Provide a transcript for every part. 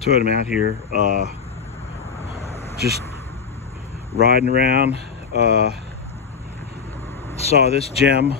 towed him out here. Uh, just riding around. Uh, saw this gem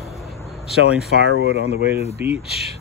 selling firewood on the way to the beach.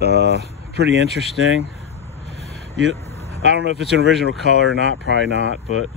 Uh, pretty interesting. You, I don't know if it's an original color or not, probably not, but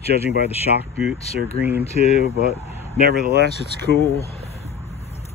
judging by the shock boots, they're green too, but nevertheless, it's cool.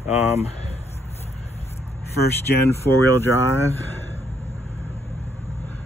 Um, first gen four wheel drive.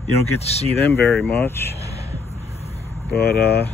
You don't get to see them very much, but uh,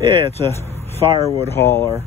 yeah, it's a firewood hauler,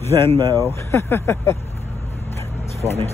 Venmo. it's funny,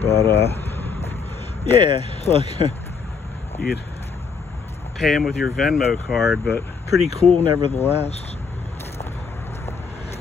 but uh, yeah, look, you'd pay him with your Venmo card, but pretty cool nevertheless.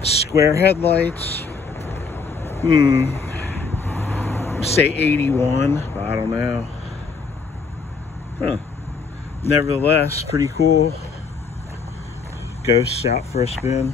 Square headlights. Hmm. Say 81, but I don't know. Huh. Nevertheless, pretty cool. Ghosts out for a spin.